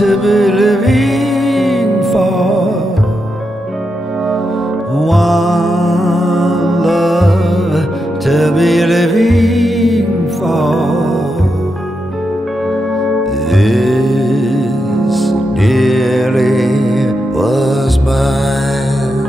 to be living for. One love to be living for. This nearly was mine.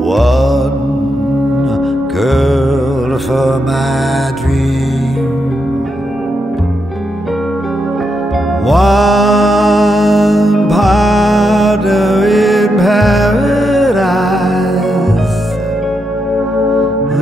One girl for my dream. One partner in paradise.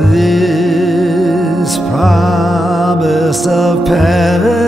This promise of paradise.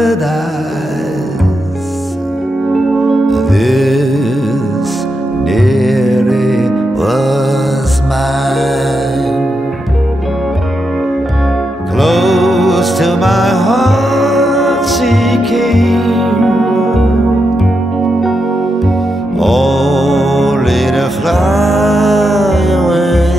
Oh, only to fly away.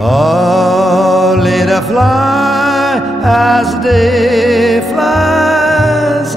Oh, only to fly as day flies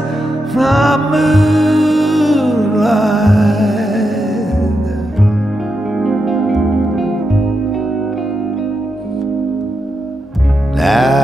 from moonlight. Now,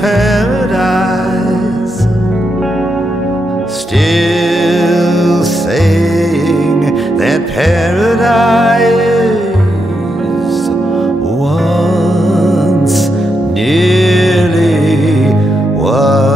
paradise, still saying that paradise once nearly was.